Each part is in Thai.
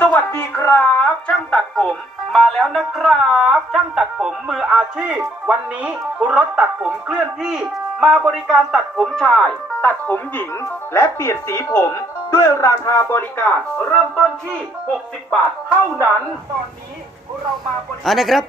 สวัสดีครับ ช่างตัดผมมาแล้วนะครับ ช่างตัดผมมืออาชีพ วันนี้รถตัดผมเคลื่อนที่ มาบริการตัดผมชาย ตัดผมหญิง และเปลี่ยนสีผม ด้วยราคาบริการเริ่มต้นที่ 60 บาทเท่านั้น ตอนนี้เรามาบริอ่านะครับ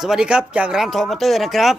สวัสดีครับจากร้านทอมอเตอร์นะครับ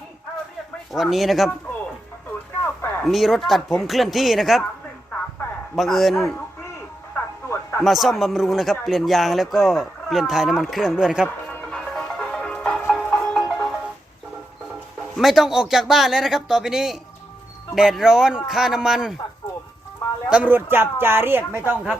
วันนี้นะครับ มีรถตัดผมเคลื่อนที่นะครับบังเอิญ มาซ่อมบำรุงนะครับ เปลี่ยนยางแล้วก็เปลี่ยนถ่ายน้ำมันเครื่องด้วยนะครับ ไม่ต้องออกจากบ้านแล้วนะครับ ต่อไปนี้ แดดร้อนค่าน้ำมันตำรวจจับจ่าเรียกไม่ต้องครับ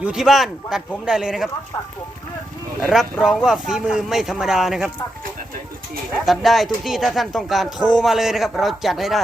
อยู่ที่บ้านตัดผมได้เลยนะครับ รับรองว่าฝีมือไม่ธรรมดานะครับ ตัดได้ทุกที่ถ้าท่านต้องการโทรมาเลยนะครับ เราจัดให้ได้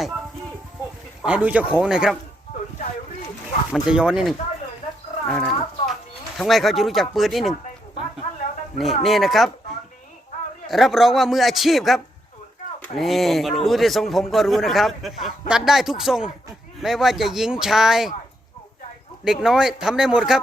ให้ดูเจ้าของหน่อยครับ มันจะย้อนนิดหนึ่งนั่นๆ ทำไงเขาจะรู้จักปืนนิดหนึ่งนี่นี่นะครับ รับรองว่ามืออาชีพครับนี่ดูที่ทรงผมก็รู้นะครับ ตัดได้ทุกทรงไม่ว่าจะหญิงชาย เด็กน้อยทำได้หมดครับ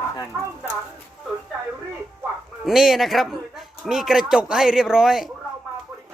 นี่นะครับ มีกระจกให้เรียบร้อย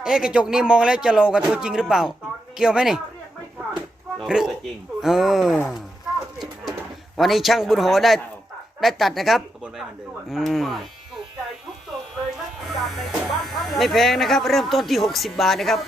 เอ๊ะกระจกนี้มองแล้วจะโลกับตัวจริงหรือเปล่า เกี่ยวไหมนี่เราหรือตัวจริงเออวันนี้ช่างบุญโหได้ได้ตัดนะครับ อนเดิมอืมไม่แพงนะครับ เริ่มต้นที่ 60 บาทนะครับ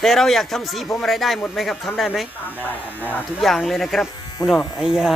แต่เราอยากทำสีผมอะไรได้หมดไหมครับทำได้ไหมทำได้ทำได้อ่าทุกอย่างเลยนะครับคุณหนอไอ้ยา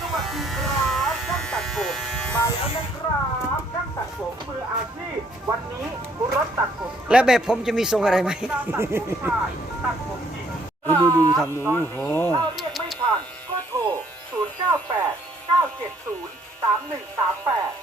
สวัสดีครับช่างตัดผมมาแล้วนะครับช่างตัดผมมืออาชีพวันนี้รถตัดผมแล้วแบบผมจะมีทรงอะไรไหม ตัดผมชายตัดผมหญิงดูดูดูทำดูโอ้โห ถ้าเรียกไม่ทัน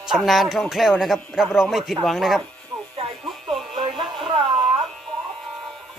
ชำนาญคล่องแคล่วนะครับ รับรองไม่ผิดหวังนะครับถูกใจทุกตรงเลยนะครับ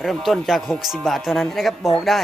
เริ่มต้นจาก 60 บาทเท่านั้นนะครับบอกได้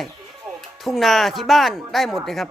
ทุ่งนาที่บ้านได้หมดนะครับ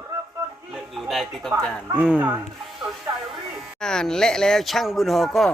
เลือกวิวได้ที่ต้องการอืมสนใจรีบอ่านและแล้วช่างบุญโหก็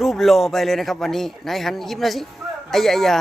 รูปโลไปเลยนะครับ วันนี้ไหนายหันยิ้มหน่อยสิอายายา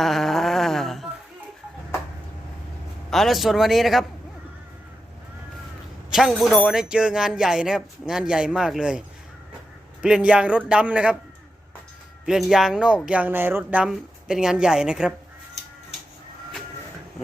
เอาแล้วส่วนวันนี้นะครับ ช่างบุโหเนี่ยเจองานใหญ่นะครับ งานใหญ่มากเลย เปลี่ยนยางรถดำนะครับ เปลี่ยนยางนอกยางในรถดำเป็นงานใหญ่นะครับ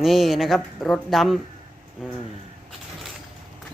นี่นะครับรถดำ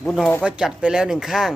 บุญโหก็จัดไปแล้วหนึ่งข้าง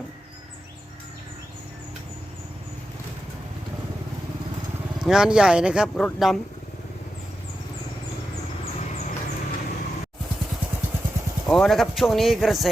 งานใหญ่นะครับ รถดำโอ้นะครับ ช่วงนี้กระแส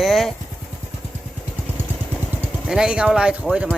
ไหนๆเองเอาลายถอยทำไม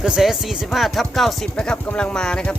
เกระแส 45 ทับ 90 นะครับกำลังมานะครับ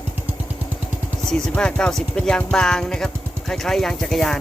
45 90 เป็นยางบางนะครับ คล้ายๆยางจักรยาน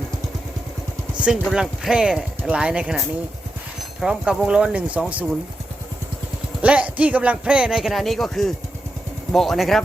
ซึ่งกำลังแพร่หลายในขณะนี้ พร้อมกับวงล้อ 120 และที่กำลังแพร่ในขณะนี้ก็คือเบาะนะครับ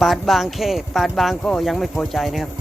ปาดบางแค่ ปาดบางก็ยังไม่พอใจนะครับ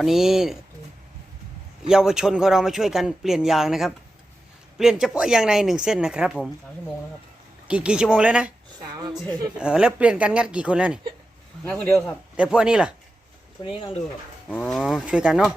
วันนี้เยาวชนของเรามาช่วยกันเปลี่ยนยางนะครับ เปลี่ยนเฉพาะยางในหนึ่งเส้นนะครับผมสามชั่วโมงแล้วครับกี่กี่ชั่วโมงแล้วนะสามเออแล้วเปลี่ยนกันงัดกี่คนแล้วนี่งานคนเดียวครับ แต่พวกนี้ล่ะคนนี้นั่งดูครับอ๋อช่วยกันเนาะ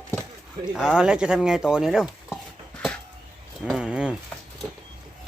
เอาแล้วจะทำไงต่อเนี่ยเร็วอืมอืม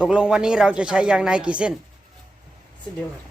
ตกลงวันนี้เราจะใช้ยางในกี่เส้นเส้นเดียวครับ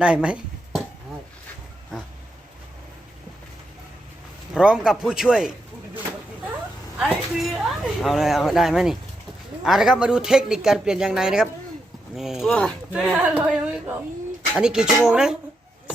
ได้ไหม ได้ พร้อมกับผู้ช่วย เอาเลยเอาได้ไหมนี่เอาละครับมาดูเทคนิคการเปลี่ยนยางในนะครับนี่อันนี้กี่ชั่วโมงนะ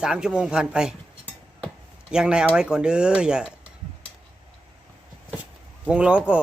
สามชั่วโมงผ่านไปยางในเอาไว้ก่อนเด้ออย่าวงล้อก็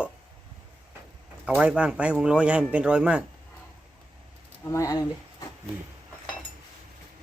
เอาไว้บ้างไปวงล้ออย่าให้มันเป็นรอยมากเอาไม้อันหนึงดิ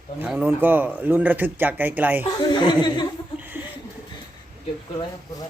ตอนนี้ทางนู้นก็ลุ้นระทึกจากไกล เก็บกดไว้ครับกดไว้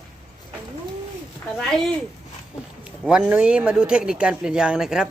อะไรๆวันนี้มาดูเทคนิคการเปลี่ยนยางนะครับ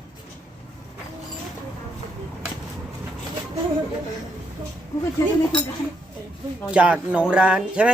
จากหนองร้านใช่ไหม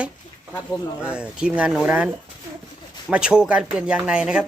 ครับผมหนองเอรักอทีมงานหนองร้าน มาโชว์การเปลี่ยนยางในนะครับ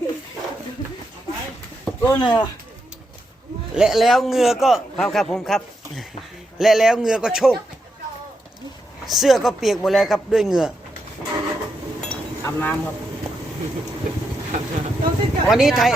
โอ้เนี่ยและแล้วเหงือก็ครับครับผมครับ และแล้วเหงือก็โชคเสื้อก็เปียกหมดแล้วครับด้วยเหงื่อ อาบน้ำครับ วันนี้ถ่าย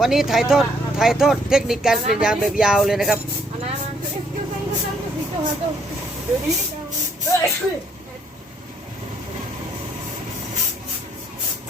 วันนี้ถ่ายทอดถ่ายทอดเทคนิคการเปลี่ยนยางแบบยาวเลยนะครับ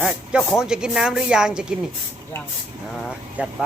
อะเจ้าของจะกินน้ำหรือยางจะกินนี่ย่างอ่าจัดไป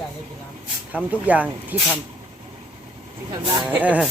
ย่างให้กินน้ทำทุกอย่างที่ทำที่ทำได้ำเออ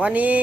วันนี้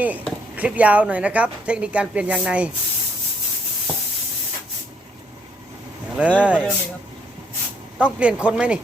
คลิปยาวหน่อยนะครับ เทคนิคการเปลี่ยนยางในเอาเลยเริ่มเลยครับต้องเปลี่ยนคนไหมนี่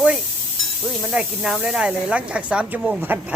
อุ้ยอุ้ยมันได้กินน้ำแล้วได้เลย หลังจากสามชั่วโมงผ่านไป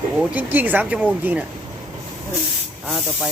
โอ้โหจริงๆสามชั่วโมงจริงน่ะอ่าต่อไป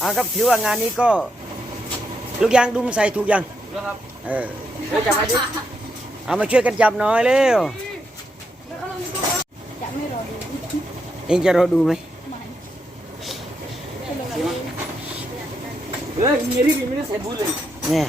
อ่าครับถือว่างานนี้ก็ ลูกยางดุมใส่ถูกยังแล้วครับ เออเดี๋ยวจับไปดิเอามาช่วยกันจับหน่อยเร็ว จะไม่รอดูเองจะรอดูไหมเฮ้ยมีรีบไม่ได้ใส่บูทเลยเนี่ย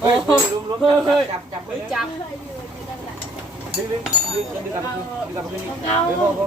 โอ้โหลุมลุมจับจับจับไปจับดึงดึงดึงดึงกลับมาดึงกลับมาคืนนี้เดี๋ยวพอพอ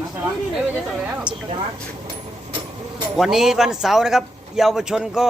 มาสมัครเฮ้ยไม่จะจบแล้วสมัครวันนี้วันเสาร์นะครับ เยาวชนก็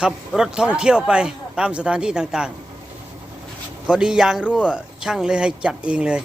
ขับรถท่องเที่ยวไปตามสถานที่ต่างๆ พอดียางรั่วช่างเลยให้จัดเองเลย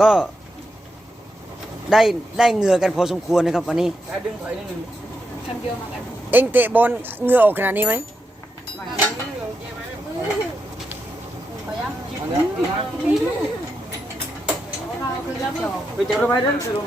ก็ได้ได้เหงื่อกันพอสมควรนะครับ วันนี้แล้วดึงถอยนิดนึงคำเดียวมากันเองเตะบอลเหงื่อออกขนาดนี้ไหมขอยังเอาแล้วดีนะคือแล้วไม่ออกไปจับเราไปเด้อสรุป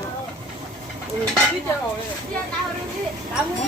ตามมือ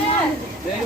เดี๋ยว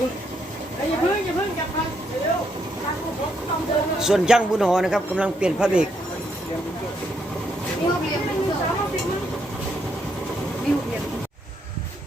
ส่วนช่างบุญหอนะครับกำลังเปลี่ยนพระเบรก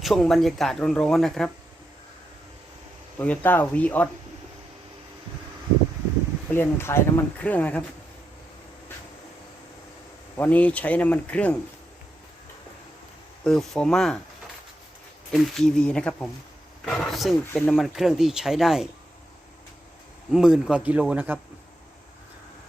ช่วงบรรยากาศร้อนๆนะครับโตโยต้าวีออสเปลี่ยนถ่ายน้ำมันเครื่องนะครับ วันนี้ใช้น้ำมันเครื่องเปอร์ฟอร์มา MGV นะครับผม ซึ่งเป็นน้ำมันเครื่องที่ใช้ได้หมื่นกว่ากิโลนะครับ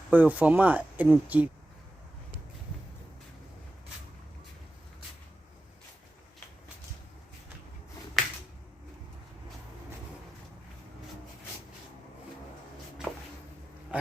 เปอร์ฟอร์มา MGV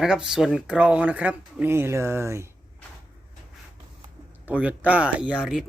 นะครับส่วนกรองนะครับ นี่เลยโตโยต้ายาริส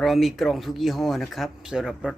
เรามีกรองทุกยี่ห้อนะครับสำหรับรถ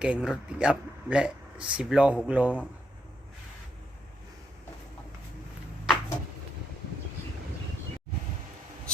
เก่งรถปิกอัพและสิบล้อหกล้อ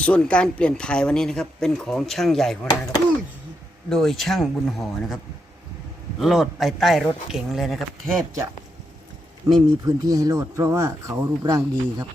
ส่วนการเปลี่ยนถ่ายวันนี้นะครับ เป็นของช่างใหญ่ของเราครับ โดยช่างบุญหอนะครับโลดไปใต้รถเก๋งเลยนะครับ แทบจะไม่มีพื้นที่ให้โลด เพราะว่าเขารูปร่างดีครับ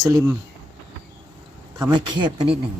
สลิมทำให้แคบไปนิดหนึ่ง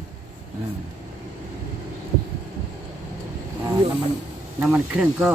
น้ำมันน้ำมันเครื่องก็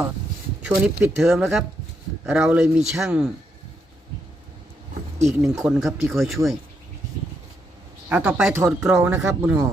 ช่วงนี้ปิดเทอมแล้วครับ เราเลยมีช่างอีกหนึ่งคนครับที่คอยช่วย เอาต่อไปถอดกรองนะครับบุญหอ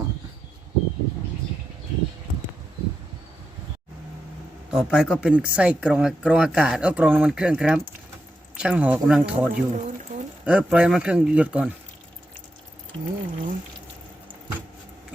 ต่อไปก็เป็นไส้กรองกรองอากาศเออกรองน้ำมันเครื่องครับ ช่างหอกำลังถอดอยู่ เออปล่อยมันเครื่องหยุดก่อน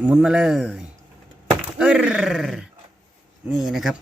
หมุนมาเลยเออนี่นะครับ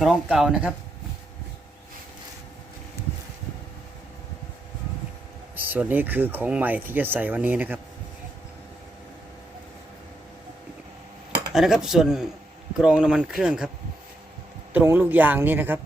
กรองเก่านะครับ ส่วนนี้คือของใหม่ที่จะใส่วันนี้นะครับอันนะครับส่วนกรองน้ำมันเครื่องครับ ตรงลูกยางนี่นะครับ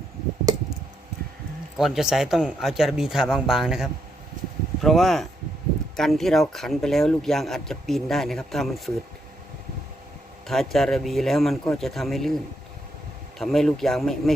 ก่อนจะใส่ต้องเอาจารบีทาบางๆนะครับ เพราะว่ากันที่เราขันไปแล้วลูกยางอาจจะปีนได้นะครับ ถ้ามันฝืดทาจารบีแล้วมันก็จะทำให้ลื่นทำให้ลูกยางไม่ไม่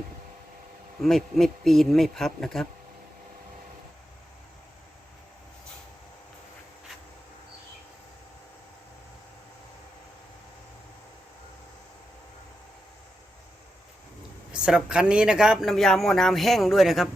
ไม่ไม่ปีนไม่พับนะครับ สำหรับคันนี้นะครับ น้ำยาหม้อน้ำแห้งด้วยนะครับ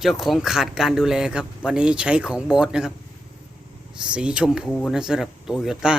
เจ้าของขาดการดูแลครับ วันนี้ใช้ของบอสนะครับ สีชมพูนะสำหรับโตโยต้า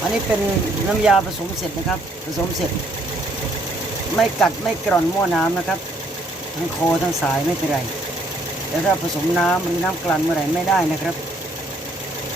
อันนี้เป็นน้ำยาผสมเสร็จนะครับ ผสมเสร็จ ไม่กัดไม่กร่อนหม้อน้ำนะครับ ทั้งโคทั้งสายไม่เป็นไรแต่ถ้าผสมน้ำหรือน้ำกลั่นเมื่อไหร่ไม่ได้นะครับ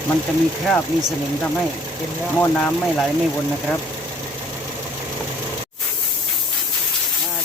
มันจะมีคราบมีสนิมทำให้หม้อน้ำไม่ไหลไม่วนนะครับ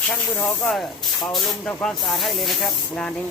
ช่างบุญหอก็เป่าลมทำความสะอาดให้เลยนะครับ งานนี้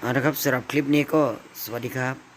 เอาละครับสำหรับคลิปนี้ก็สวัสดีครับ